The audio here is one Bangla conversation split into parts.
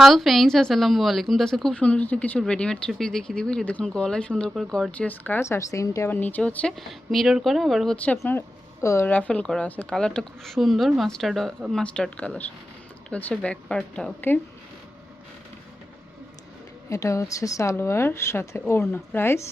হাল ফ্রেন্ডস আসসালামু আলাইকুম। তো খুব সুন্দর সুন্দর কিছু রেডিমেড থ্রি পিস দেখিয়ে দিবি। যে দেখুন গলায় সুন্দর করে গর্জিয়াস কাজ আর সেমটা আবার নিচে হচ্ছে মিরর করা আবার হচ্ছে আপনার রাফেল করা আছে। কালারটা খুব সুন্দর মাস্টার্ড মাস্টার্ড কালার এটা হচ্ছে ব্যাক পার্টটা ওকে এটা হচ্ছে সালোয়ার সাথে ওড়না। প্রাইস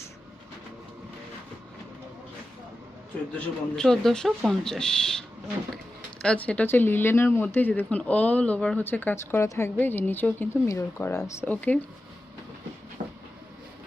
চোদ্দোশো চোদ্দোশো পঞ্চাশ। ওকে আচ্ছা এটা হচ্ছে লিলেনের মধ্যে যে দেখুন অল ওভার হচ্ছে কাজ করা থাকবে যে নিচেও কিন্তু মিরর করা আছে ওকে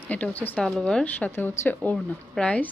এটা হচ্ছে সালোয়ার সাথে হচ্ছে ওড়না প্রাইস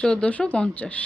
চোদ্দোশো পঞ্চাশ।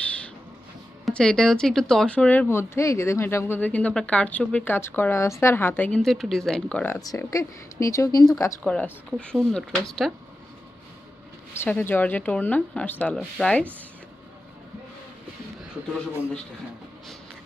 আচ্ছা এটা হচ্ছে একটু তসরের মধ্যে এই যে দেখুন এটার মধ্যে কিন্তু আপনার কারচুপির কাজ করা আছে আর হাতায় কিন্তু একটু ডিজাইন করা আছে ওকে নিচেও কিন্তু কাজ করা আছে খুব সুন্দর ড্রেসটা সাথে জর্জেট ওড়না আর সালোয়ার প্রাইস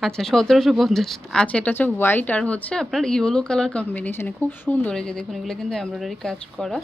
আচ্ছা সতেরোশো পঞ্চাশ। আচ্ছা এটা হচ্ছে হোয়াইট আর হচ্ছে আপনার ইয়েলো কালার কম্বিনেশনে খুব সুন্দর এই যে দেখুন এগুলো কিন্তু এমব্রয়ডারি কাজ করা।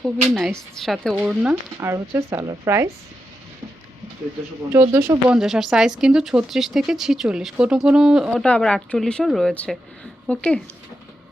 খুবই নাইস সাথে ওড়না আর হচ্ছে সালোয়ার। প্রাইস চোদ্দোশো পঞ্চাশ। আর সাইজ কিন্তু ছত্রিশ থেকে ছিচল্লিশ। কোনো কোনো ওটা আবার আটচল্লিশও রয়েছে। ওকে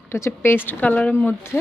এটা হচ্ছে পেস্ট কালারের মধ্যে।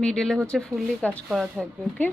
মিডলে হচ্ছে ফুললি কাজ করা থাকবে ওকে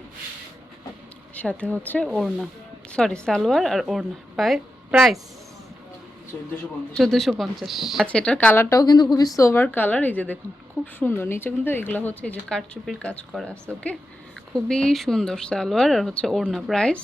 সাথে হচ্ছে ওড়না। সরি সালোয়ার আর ওড়না। প্রাইস? চোদ্দোশো পঞ্চাশ। আচ্ছা এটার কালারটাও কিন্তু খুবই সোভার কালার এই যে দেখুন খুব সুন্দর। নিচে কিন্তু এগুলো হচ্ছে এই যে কাঠচুপির কাজ করা আছে ওকে? খুবই সুন্দর সালোয়ার আর হচ্ছে ওড়না প্রাইস।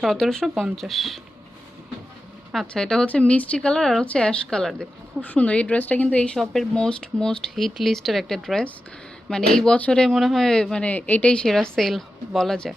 সতেরোশো পঞ্চাশ। আচ্ছা এটা হচ্ছে মিষ্টি কালার আর হচ্ছে অ্যাশ কালার দেখুন খুব সুন্দর। এই ড্রেসটা কিন্তু এই শপের মোস্ট মোস্ট হিট লিস্টের একটা ড্রেস। মানে এই বছরে মনে হয় মানে এটাই সেরা সেল বলা যায়।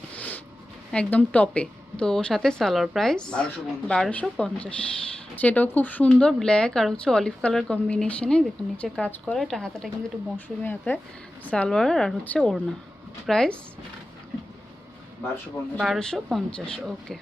একদম টপে। তো ওর সাথে সালোয়ার প্রাইস বারোশো পঞ্চাশ। সেটাও খুব সুন্দর ব্ল্যাক আর হচ্ছে অলিভ কালার কম্বিনেশনে দেখুন নিচে কাজ করা এটা হাতাটা কিন্তু একটু মৌসুমি হাতায় সালোয়ার আর হচ্ছে ওড়না। প্রাইস বারোশো পঞ্চাশ। ওকে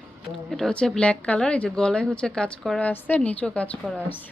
এটা হচ্ছে ব্ল্যাক কালার এই যে গলায় হচ্ছে কাজ করা আছে আর নিচেও কাজ করা আছে।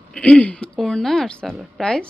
ওড়না আর সালোয়ার। প্রাইস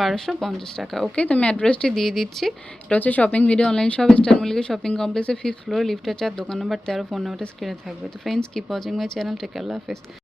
বারোশো পঞ্চাশ টাকা। ওকে তো আমি অ্যাড্রেসটি দিয়ে দিচ্ছি। এটা হচ্ছে shopping video online shop star Mallika shopping কমপ্লেক্সের ফিফথ ফ্লোর লিফটার চার, দোকান নাম্বার তেরো ফোন নাম্বারটা স্ক্রিনে থাকবে। তো friends keep watching my channel take আল্লাহ হাফেজ।